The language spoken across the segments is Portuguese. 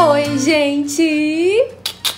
Oi, gente!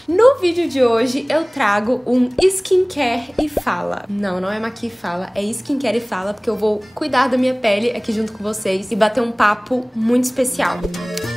No vídeo de hoje eu trago um skincare e fala. Não, não é maqui e fala, é skincare e fala, porque eu vou cuidar da minha pele aqui junto com vocês e bater um papo muito especial. Música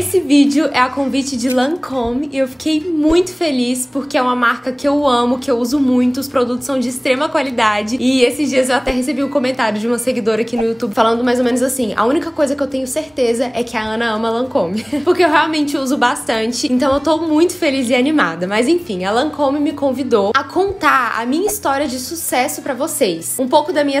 esse vídeo é a convite de Lancome e eu fiquei muito feliz porque é uma marca que eu amo, que eu uso muito, os produtos são de extrema qualidade. E esses dias eu até recebi um comentário de uma seguidora aqui no YouTube falando mais ou menos assim: a única coisa que eu tenho certeza é que a Ana ama Lancome, porque eu realmente uso bastante. Então eu tô muito feliz e animada. Mas enfim, a Lancome me convidou a contar a minha história de sucesso para vocês. Um pouco da minha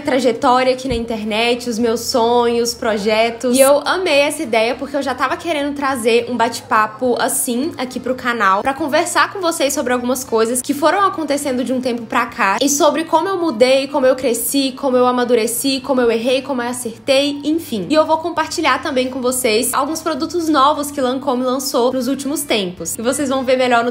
trajetória aqui na internet, os meus sonhos, projetos. E eu amei essa ideia porque eu já tava querendo trazer um bate-papo assim aqui pro canal para conversar com vocês sobre algumas coisas que foram acontecendo de um tempo pra cá e sobre como eu mudei, como eu cresci, como eu amadureci, como eu errei, como eu acertei, enfim. E eu vou compartilhar também com vocês alguns produtos novos que Lancome lançou nos últimos tempos. E vocês vão ver melhor no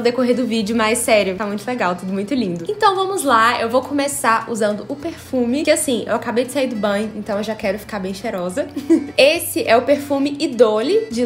decorrer do vídeo, mas sério, tá muito legal, tudo muito lindo. Então vamos lá, eu vou começar usando o perfume, que assim, eu acabei de sair do banho, então eu já quero ficar bem cheirosa. Esse é o perfume Idole de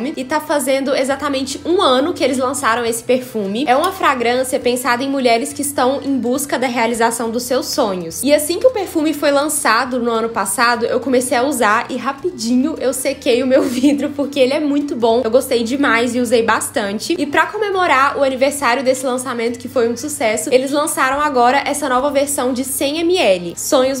perfume e tá fazendo exatamente um ano que eles lançaram esse perfume. É uma fragrância pensada em mulheres que estão em busca da realização dos seus sonhos. E assim que o perfume foi lançado no ano passado, eu comecei a usar e rapidinho eu sequei o meu vidro porque ele é muito bom. Eu gostei demais e usei bastante. E para comemorar o aniversário desse lançamento que foi um sucesso, eles lançaram agora essa nova versão de 100 ml. Sonhos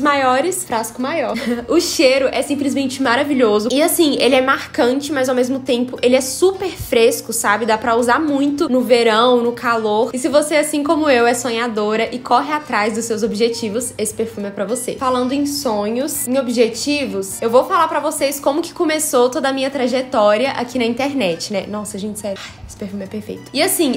maiores, frasco maior. o cheiro é simplesmente maravilhoso e assim, ele é marcante, mas ao mesmo tempo. Ele é super fresco, sabe? Dá para usar muito no verão, no calor. E se você, assim como eu, é sonhadora e corre atrás dos seus objetivos, esse perfume é para você. Falando em sonhos, em objetivos, eu vou falar para vocês como que começou toda a minha trajetória aqui na internet, né? Nossa, gente, sério. Esse perfume é perfeito. E assim,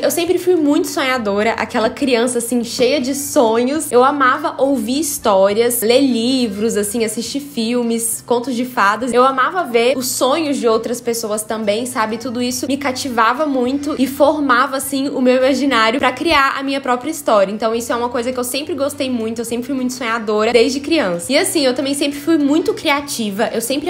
eu sempre fui muito sonhadora, aquela criança assim cheia de sonhos. Eu amava ouvir histórias, ler livros, assim, assistir filmes, contos de fadas. Eu amava ver os sonhos de outras pessoas também também, sabe? Tudo isso me cativava muito e formava, assim, o meu imaginário para criar a minha própria história. Então, isso é uma coisa que eu sempre gostei muito, eu sempre fui muito sonhadora desde criança. E assim, eu também sempre fui muito criativa, eu sempre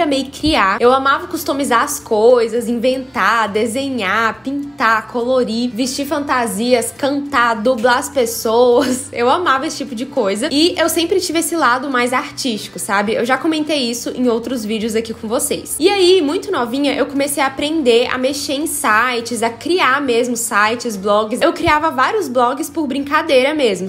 amei criar. Eu amava customizar as coisas, inventar, desenhar, pintar, colorir, vestir fantasias, cantar, dublar as pessoas. Eu amava esse tipo de coisa. E eu sempre tive esse lado mais artístico, sabe? Eu já comentei isso em outros vídeos aqui com vocês. E aí, muito novinha, eu comecei a aprender a mexer em sites, a criar mesmo sites, blogs. Eu criava vários blogs por brincadeira mesmo,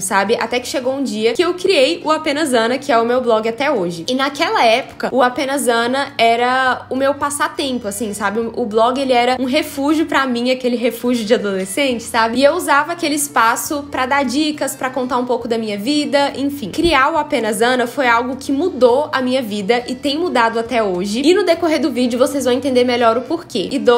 sabe? Até que chegou um dia que eu criei o Apenas Ana, que é o meu blog até hoje. E naquela época, o Apenas Ana era o meu passatempo, assim, sabe? O blog ele era um refúgio para mim, aquele refúgio de adolescente, sabe? E eu usava aquele espaço para dar dicas, para contar um pouco da minha vida, enfim. Criar o Apenas Ana foi algo que mudou a minha vida e tem mudado até hoje. E no decorrer do vídeo vocês vão entender melhor o porquê. E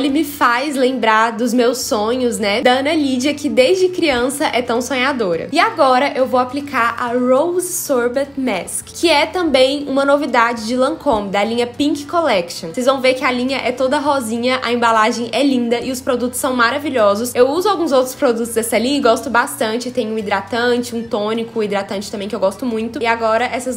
Dolly me faz lembrar dos meus sonhos, né? Da Ana Lídia, que desde criança é tão sonhadora. E agora eu vou aplicar a Rose Sorbet Mask, que é também uma novidade de Lancome, da linha Pink Collection. Vocês vão ver que a linha é toda rosinha, a embalagem é linda e os produtos são maravilhosos. Eu uso alguns outros produtos dessa linha e gosto bastante. Tem um hidratante, um tônico, hidratante também que eu gosto muito. E agora essas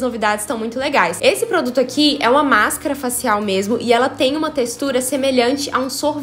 novidades estão muito legais. Esse produto aqui é uma máscara facial mesmo e ela tem uma textura semelhante a um sorvete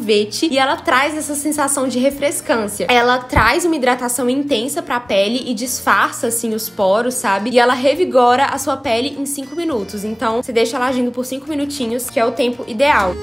e ela traz essa sensação de refrescância. Ela traz uma hidratação intensa para a pele e disfarça assim os poros, sabe? E ela revigora a sua pele em 5 minutos. Então, você deixa ela agindo por 5 minutinhos, que é o tempo ideal.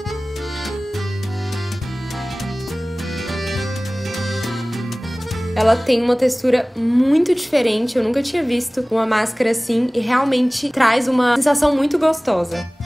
Ela tem uma textura muito diferente, eu nunca tinha visto uma máscara assim e realmente traz uma sensação muito gostosa.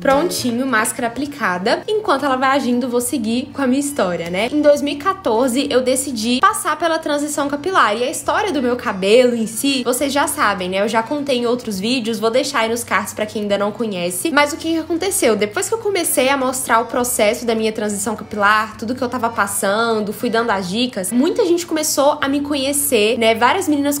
Prontinho, máscara aplicada. Enquanto ela vai agindo, vou seguir com a minha história, né? Em 2014, eu decidi passar pela transição capilar. E a história do meu cabelo em si, vocês já sabem, né? Eu já contei em outros vídeos, vou deixar aí nos cards para quem ainda não conhece. Mas o que aconteceu? Depois que eu comecei a mostrar o processo da minha transição capilar, tudo que eu tava passando, fui dando as dicas, muita gente começou a me conhecer, né? Várias meninas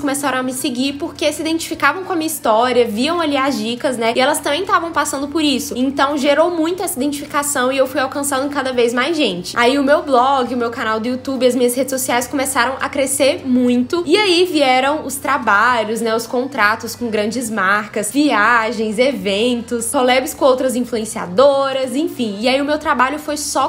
começaram a me seguir porque se identificavam com a minha história, viam ali as dicas, né? E elas também estavam passando por isso. Então gerou muito essa identificação e eu fui alcançando cada vez mais gente. Aí o meu blog, o meu canal do YouTube, as minhas redes sociais começaram a crescer muito. E aí vieram os trabalhos, né, os contratos com grandes marcas, viagens, eventos, collabs com outras influenciadoras, enfim. E aí o meu trabalho foi só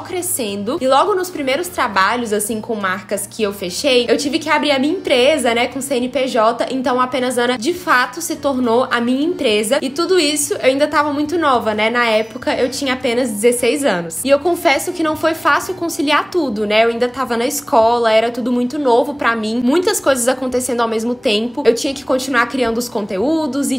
crescendo. E logo nos primeiros trabalhos assim com marcas que eu fechei, eu tive que abrir a minha empresa, né, com CNPJ. Então apenas Ana de fato se tornou a minha empresa. E tudo isso eu ainda tava muito nova, né? Na época eu tinha apenas 16 anos. E eu confesso que não foi fácil conciliar tudo, né? Eu ainda tava na escola, era tudo muito novo para mim, muitas coisas acontecendo ao mesmo tempo. Eu tinha que continuar criando os conteúdos e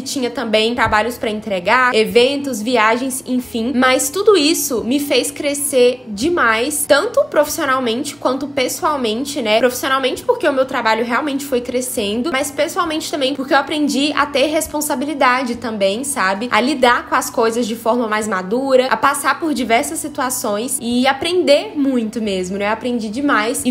tinha também trabalhos para entregar, eventos, viagens, enfim. Mas tudo isso me fez crescer demais, tanto profissionalmente quanto pessoalmente, né? Profissionalmente porque o meu trabalho realmente foi crescendo, mas pessoalmente também porque eu aprendi a ter responsabilidade também, sabe? A lidar com as coisas de forma mais madura, a passar por diversas situações e aprender muito mesmo, né? Eu aprendi demais e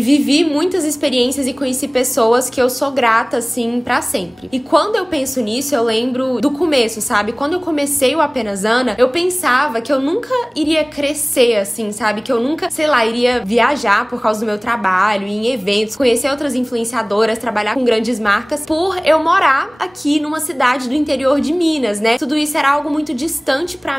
vivi muitas experiências e conheci pessoas que eu sou grata assim para sempre. E quando eu penso nisso, eu lembro do começo, sabe? Quando eu comecei o Apenas Ana, eu pensava que eu nunca iria crescer assim, sabe? Que eu nunca, sei lá, iria viajar por causa do meu trabalho, em eventos, conhecer outras influenciadoras, trabalhar com grandes marcas, por eu morar aqui numa cidade do interior de Minas, né? Tudo isso era algo muito distante para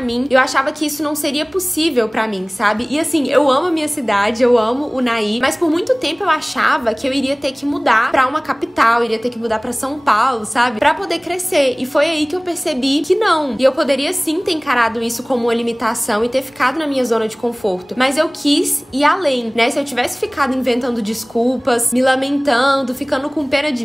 mim. Eu achava que isso não seria possível para mim, sabe? E assim, eu amo a minha cidade, eu amo o Naí, mas por muito tempo eu achava que eu iria ter que mudar para uma capital, iria ter que mudar para São Paulo, sabe? Para poder crescer. E foi aí que eu percebi que não. E eu poderia sim ter encarado isso como uma limitação e ter ficado na minha zona de conforto, mas eu quis ir além, né? Se eu tivesse ficado inventando desculpas, me lamentando, ficando com pena de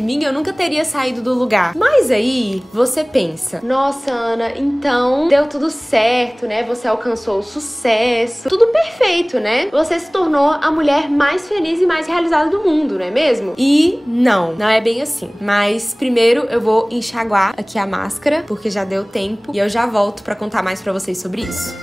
mim, eu nunca teria saído do lugar. Mas aí você pensa: "Nossa, Ana, então deu tudo certo, né? Você alcançou o sucesso, tudo perfeito, né? Você se tornou a mulher mais feliz e mais realizada do mundo, não é mesmo? E não, não é bem assim. Mas primeiro eu vou enxaguar aqui a máscara, porque já deu tempo, e eu já volto para contar mais para vocês sobre isso.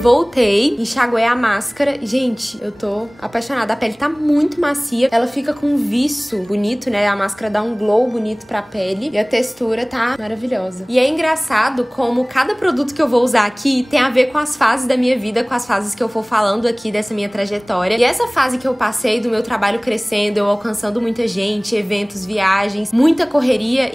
Voltei, enxaguei a máscara. Gente, eu tô apaixonada. A pele tá muito macia. Ela fica com um viço bonito, né? A máscara dá um glow bonito pra pele. E a textura tá maravilhosa. E é engraçado como cada produto que eu vou usar aqui tem a ver com as fases da minha vida, com as fases que eu for falando aqui dessa minha trajetória. E essa fase que eu passei do meu trabalho crescendo, eu alcançando muita gente, eventos, viagens, muita correria,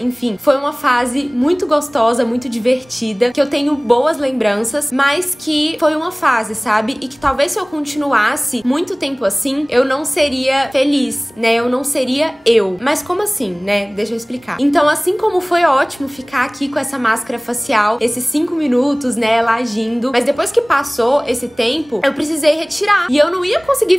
enfim, foi uma fase muito gostosa, muito divertida, que eu tenho boas lembranças, mas que foi uma fase, sabe? E que talvez se eu continuasse muito tempo assim, eu não seria feliz, né? Eu não seria eu. Mas como assim, né? Deixa eu explicar. Então, assim como foi ótimo ficar aqui com essa máscara facial, esses cinco minutos, né, ela agindo, mas depois que passou esse tempo, eu precisei retirar. E eu não ia conseguir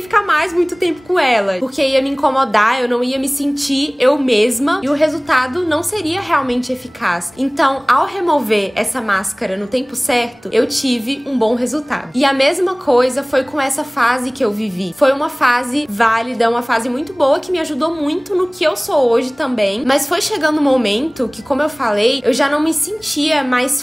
ficar mais muito tempo com ela, porque ia me incomodar, eu não ia me sentir eu mesma e o resultado não seria realmente eficaz. Então, ao remover essa máscara no tempo certo, eu tive um bom resultado resultado. E a mesma coisa foi com essa fase que eu vivi. Foi uma fase válida, uma fase muito boa que me ajudou muito no que eu sou hoje também. Mas foi chegando um momento que, como eu falei, eu já não me sentia mais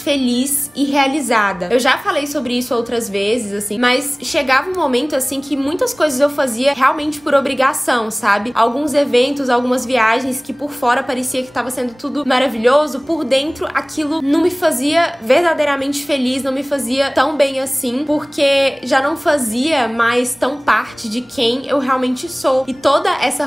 feliz e realizada. Eu já falei sobre isso outras vezes, assim, mas chegava um momento assim que muitas coisas eu fazia realmente por obrigação, sabe? Alguns eventos, algumas viagens que por fora parecia que estava sendo tudo maravilhoso, por dentro aquilo não me fazia verdadeiramente feliz, não me fazia tão bem assim porque já não fazia mais tão parte de quem eu realmente sou. E toda essa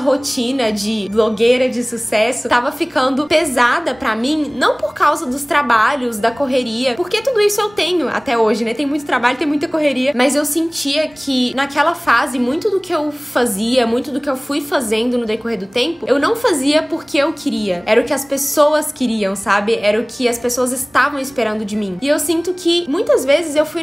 rotina de blogueira de sucesso tava ficando pesada para mim, não por causa dos trabalhos, da correria, porque tudo isso eu tenho até hoje, né? Tem muito trabalho, tem muita correria, mas eu sentia que naquela fase, muito do que eu fazia, muito do que eu fui fazendo no decorrer do tempo, eu não fazia porque eu queria. Era o que as pessoas queriam, sabe? Era o que as pessoas estavam esperando de mim. E eu sinto que muitas vezes eu fui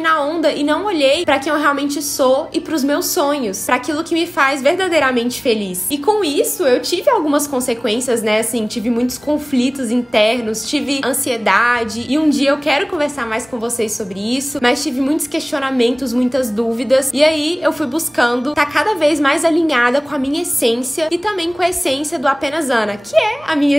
na onda e não olhei para quem eu realmente sou e para os meus sonhos, para aquilo que me faz verdadeiramente feliz. E com isso eu tive algumas consequências, né? Assim, tive muitos conflitos internos, tive ansiedade e um dia eu quero conversar mais com vocês sobre isso, mas tive muitos questionamentos, muitas dúvidas e aí eu fui buscando estar tá cada vez mais alinhada com a minha essência e também com a essência do apenas Ana, que é a minha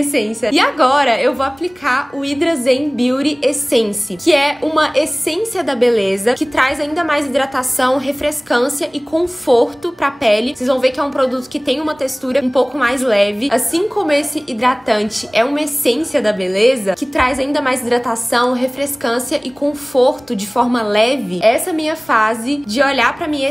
essência. E agora eu vou aplicar o Hydra Zen Beauty Essence, que é uma essência da beleza que traz traz ainda mais hidratação, refrescância e conforto pra pele. Vocês vão ver que é um produto que tem uma textura um pouco mais leve, assim como esse hidratante é uma essência da beleza que traz ainda mais hidratação, refrescância e conforto de forma leve. Essa minha fase de olhar para minha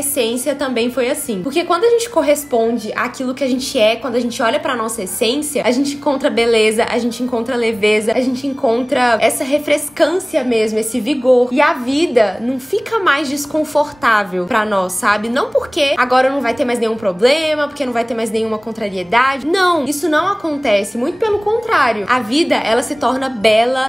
essência também foi assim. Porque quando a gente corresponde àquilo que a gente é, quando a gente olha para nossa essência, a gente encontra beleza, a gente encontra leveza, a gente encontra essa refrescância mesmo, esse vigor. E a vida não fica mais desconfortável para nós, sabe? Não porque agora não vai ter mais nenhum problema, porque não vai ter mais nenhuma contrariedade. Não, isso não acontece, muito pelo contrário. A vida, ela se torna bela,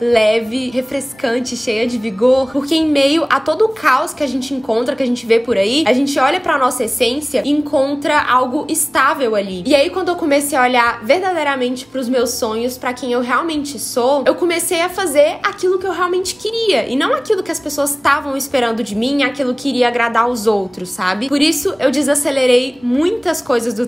leve, refrescante, cheia de vigor, porque em meio a todo o caos que a gente encontra, que a gente vê por aí, a gente olha para nossa essência e encontra algo estável ali. E aí quando eu comecei a olhar verdadeiramente para os meus sonhos, para quem eu realmente sou, eu comecei a fazer aquilo que eu realmente queria e não aquilo que as pessoas estavam esperando de mim, aquilo que iria agradar os outros, sabe? Por isso eu desacelerei muitas coisas do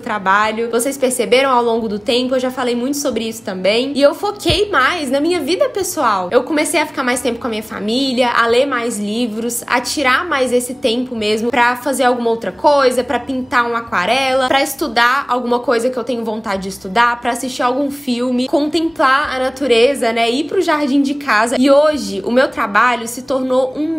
trabalho. Vocês perceberam ao longo do tempo, eu já falei muito sobre isso também. E eu foquei mais na minha vida pessoal. Eu comecei a ficar mais tempo com a minha família, a ler mais livros, a tirar mais esse tempo mesmo para fazer alguma outra coisa, para pintar uma aquarela, para estudar alguma coisa que eu tenho vontade de estudar, para assistir algum filme, contemplar a natureza, né, ir pro jardim de casa. E hoje o meu trabalho se tornou um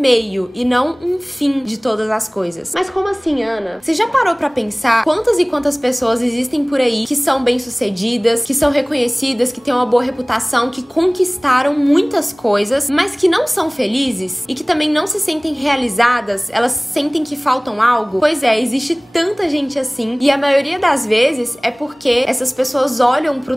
meio e não um fim de todas as coisas. Mas como assim, Ana? Você já parou para pensar quantas e quantas pessoas existem por aí que são bem-sucedidas, que são reconhecidas, que têm uma boa reputação, que conquistaram muitas coisas, mas que não são felizes e que também não se sentem realizadas, elas sentem que faltam algo? Pois é, existe tanta gente assim e a maioria das vezes é porque essas pessoas olham pro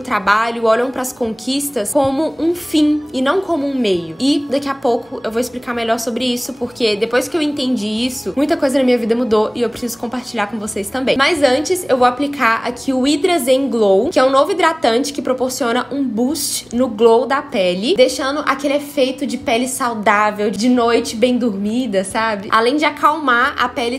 trabalho, olham para as conquistas como um fim e não como um meio. E daqui a pouco eu vou explicar melhor sobre isso porque depois que eu entendi isso, muita coisa na minha vida mudou e eu preciso compartilhar com vocês também. Mas antes, eu vou aplicar aqui o Hydra Zen Glow, que é um novo hidratante que proporciona um boost no glow da pele, deixando aquele efeito de pele saudável, de noite bem dormida, sabe? Além de acalmar a pele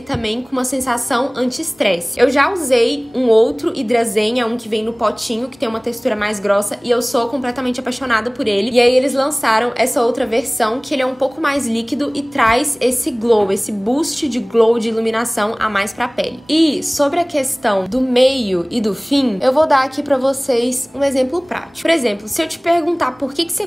também com uma sensação anti-estresse. Eu já usei um outro Hydra Zen, é um que vem no potinho, que tem uma textura mais grossa, e eu sou completamente apaixonada por ele. E aí eles lançaram essa outra versão, que ele é um pouco mais líquido e traz esse glow, esse boost de glow, de iluminação a mais pra pele. E sobre a questão do meio e do fim, eu vou dar aqui para vocês um exemplo prático. Por exemplo, se eu te perguntar por que, que você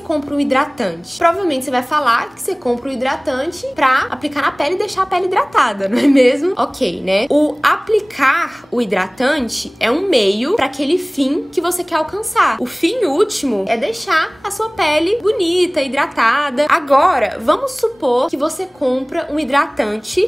compra um hidratante, provavelmente você vai falar que você compra o um hidratante pra aplicar na pele e deixar a pele hidratada, não é mesmo? Ok, né? O aplicar o hidratante é um meio para aquele fim que você quer alcançar. O fim último é deixar a sua pele bonita, hidratada. Agora, vamos supor que você compra um hidratante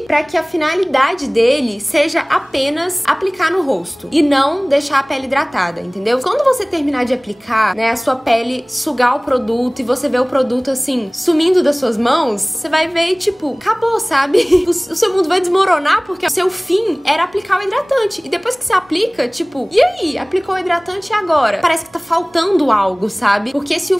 para que a finalidade dele seja apenas aplicar no rosto e não deixar a pele hidratada, entendeu? Quando você terminar de aplicar, né, a sua pele sugar o produto e você vê o produto assim sumindo das suas mãos, você vai ver tipo, acabou, sabe? O, seu mundo vai desmoronar porque o seu fim era aplicar o hidratante. E depois que você aplica, tipo, e aí? Aplicou o hidratante e agora? Parece que tá faltando algo, sabe? Porque se o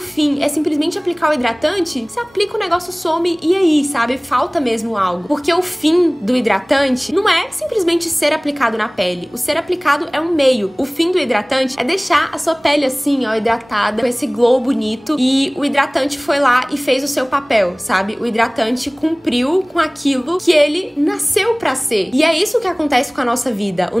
fim é simplesmente aplicar o hidratante, você aplica o negócio some e aí, sabe? Falta mesmo algo. Porque o fim do hidratante não é simplesmente ser aplicado na pele. O ser aplicado é um meio. O fim do hidratante é deixar a sua pele assim, ó, hidratada, com esse glow bonito. E o hidratante foi lá e fez o seu papel, sabe? O hidratante cumpriu com aquilo que ele nasceu para ser. E é isso que acontece com a nossa vida. O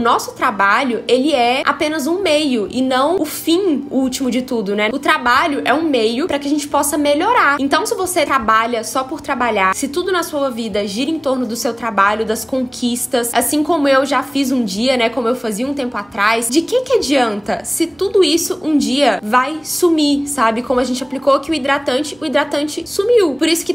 nosso trabalho, ele é apenas um meio e não o fim último de tudo, né? O trabalho é um meio para que a gente possa melhorar. Então, se você trabalha só por trabalhar, se tudo na sua vida gira em torno do seu trabalho, das conquistas, assim como eu já fiz um dia, né, como eu fazia um tempo atrás, de que que adianta se tudo isso um dia vai sumir, sabe? Como a gente aplicou que o hidratante, o hidratante sumiu. Por isso que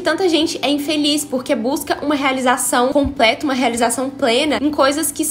tanta gente é infeliz, porque busca uma realização completa, uma realização plena em coisas que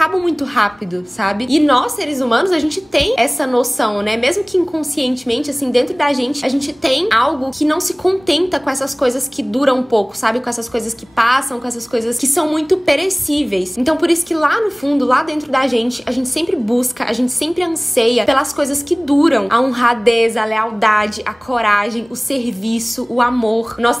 acabam muito rápido, sabe? E nós, seres humanos, a gente tem essa noção, né? Mesmo que inconscientemente, assim, dentro da gente, a gente tem algo que não se contenta com essas coisas que duram um pouco, sabe? Com essas coisas que passam, com essas coisas que são muito perecíveis. Então, por isso que lá no fundo, lá dentro da gente, a gente sempre busca, a gente sempre anseia pelas coisas que duram. A honradez, a lealdade, a coragem, o serviço, o amor. O nosso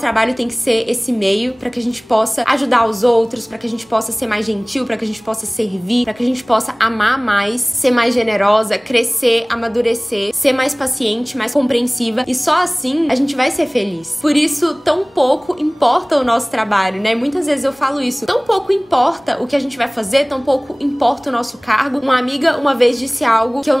trabalho tem que ser esse meio para que a gente possa ajudar os outros, para que a gente possa ser mais gentil, para que a gente possa servir, para que a gente possa amar mais, ser mais generosa, crescer, amadurecer, ser mais paciente, mais compreensiva e só assim a gente vai ser feliz. Por isso, tão pouco importa o nosso trabalho, né? muitas vezes eu falo isso. Tão pouco importa o que a gente vai fazer, tão pouco importa o nosso cargo. Uma amiga uma vez disse algo que eu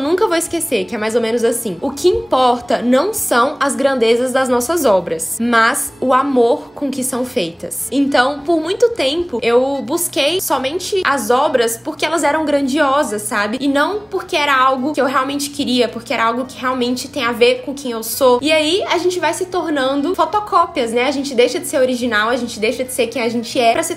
nunca vou esquecer, que é mais ou menos assim: o que importa não são as grandezas das nossas obras, mas o amor com que são feitas. Então, por muito tempo, eu busquei somente as obras porque elas eram grandiosas, sabe? E não porque era algo que eu realmente queria, porque era algo que realmente tem a ver com quem eu sou. E aí a gente vai se tornando fotocópias, né? A gente deixa de ser original, a gente deixa de ser quem a gente é para se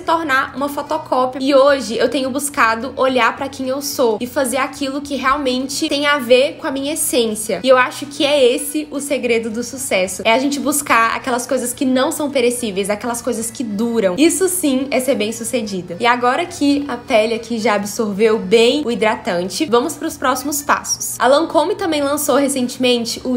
tornar uma fotocópia. E hoje eu tenho buscado olhar para quem eu sou e fazer aquilo que realmente tem a ver com a minha essência. E eu acho que é esse o segredo do sucesso. É a gente buscar aquelas coisas que não são perecíveis, aquelas coisas que duram. Isso sim é ser bem sucedida. E agora que a pele aqui já absorveu bem o hidratante, vamos para os próximos passos. A Lancome também lançou recentemente o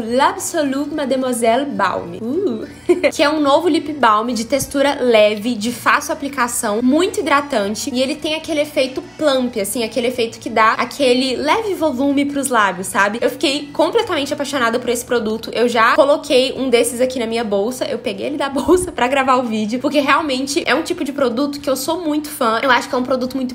L'Absolute Mademoiselle Balm, uh, que é um novo lip balm de textura leve, de fácil aplicação, muito hidratante e ele tem aquele efeito plump, assim, aquele efeito que dá aquele leve volume pros lábios, sabe? Eu fiquei completamente apaixonada por esse produto. Eu já coloquei um desses aqui na minha bolsa. Eu peguei ele da bolsa para gravar o vídeo, porque realmente é um tipo de produto que eu sou muito fã. Eu acho que é um produto muito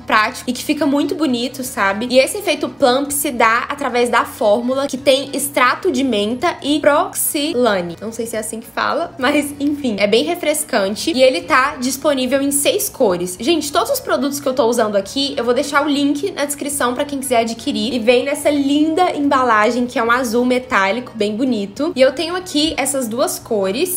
prático e que fica muito bonito, sabe? E esse efeito plump se dá através da fórmula que tem extrato de menta e proxilane. Não sei se é assim que fala, mas enfim, é bem refrescante e ele tá disponível em seis cores. Gente, todos os produtos que eu tô usando aqui, eu vou deixar o link na descrição para quem quiser adquirir e vem nessa linda embalagem que é um azul metálico, bem bonito. E eu tenho aqui essas duas cores.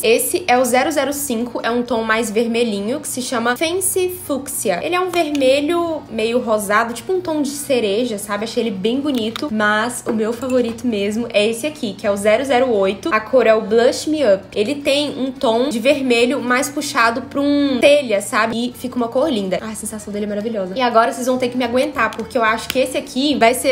Esse é o 005, é um tom mais vermelhinho que se chama Fancy Fuchsia. Ele é um vermelho meio rosado, tipo um tom de cereja, sabe? Achei ele bem bonito, mas o meu favorito mesmo é esse aqui, que é o 008. A cor é o Blush Me Up. Ele tem um tom de vermelho mais puxado pra um telha, sabe? E fica uma cor linda. Ah, a sensação dele é maravilhosa. E agora vocês vão ter que me aguentar, porque eu acho que esse aqui vai ser,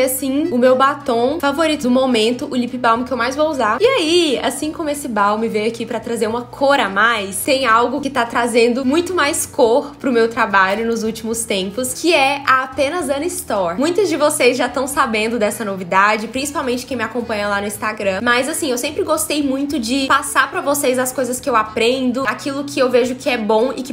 assim, o meu batom favorito do momento, o lip balm que eu mais vou usar. E aí, assim como esse balm veio aqui para trazer uma cor a mais, tem algo que tá trazendo muito mais cor pro meu trabalho nos últimos tempos, que é a Apenas Ana Store. Muitas de vocês já estão sabendo dessa novidade, principalmente quem me acompanha lá no Instagram. Mas assim, eu sempre gostei muito de passar para vocês as coisas que eu aprendo, aquilo que eu vejo que é bom e que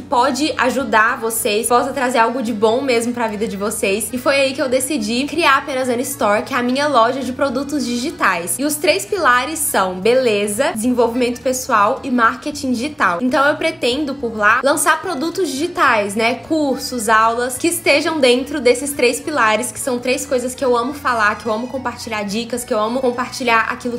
pode ajudar vocês, possa trazer algo de bom mesmo para a vida de vocês. E foi aí que eu decidi criar a Apenas Ana Store, que é a minha loja de produtos digitais. E os três pilares são beleza, desenvolvimento pessoal e marketing digital. Então eu pretendo por lá lançar produtos digitais, né? Cursos, aulas que estejam dentro desses três pilares, que são três coisas que eu amo falar, que eu amo compartilhar dicas, que eu amo compartilhar aquilo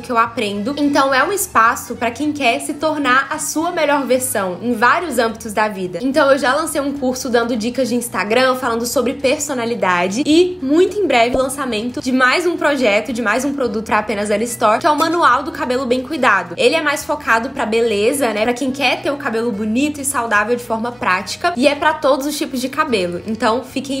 que eu aprendo. Então é um espaço para quem quer se tornar a sua melhor versão em vários âmbitos da vida. Então eu já lancei um curso dando dicas de Instagram, falando sobre personalidade e muito em breve o lançamento de mais um projeto, de mais um produto para apenas Ela Store, que é o manual do cabelo bem cuidado. Ele é mais focado para beleza, né, para quem quer ter o cabelo bonito e saudável de forma prática e é para todos os tipos de cabelo. Então fiquem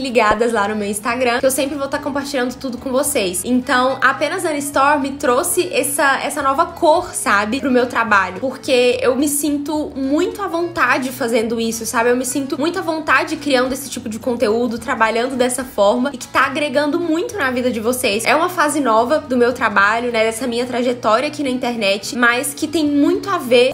ligadas lá no meu Instagram, que eu sempre vou estar tá compartilhando tudo com vocês. Então, apenas Store me trouxe essa essa nova cor, sabe, pro meu trabalho, porque eu me sinto muito à vontade fazendo isso, sabe? Eu me sinto muito à vontade criando esse tipo de conteúdo, trabalhando dessa forma e que tá agregando muito na vida de vocês. É uma fase nova do meu trabalho, né, dessa minha trajetória aqui na internet, mas que tem muito a ver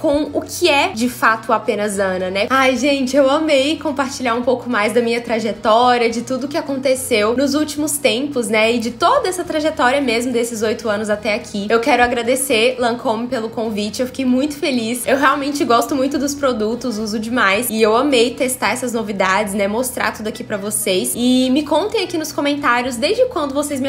com o que é de fato apenas Ana, né? Ai, gente, eu amei compartilhar um pouco mais da minha trajetória, de tudo que aconteceu nos últimos tempos, né, e de toda essa trajetória mesmo desses oito anos até aqui. Eu quero agradecer Lancome pelo convite, eu fiquei muito feliz. Eu realmente gosto muito dos produtos, uso demais e eu amei testar essas novidades, né, mostrar tudo aqui para vocês. E me contem aqui nos comentários desde quando vocês me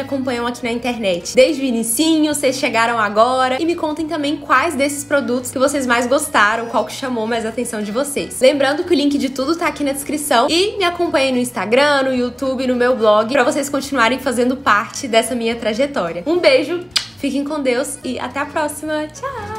acompanham aqui na internet. Desde o inicinho, vocês chegaram agora e me contem também quais desses produtos que vocês mais gostaram, qual que chamou mais a atenção de vocês. Lembrando que o link de tudo tá aqui na descrição e me acompanhem no Instagram, no YouTube, no meu blog para vocês continuarem fazendo parte dessa minha trajetória. Um beijo, fiquem com Deus e até a próxima. Tchau!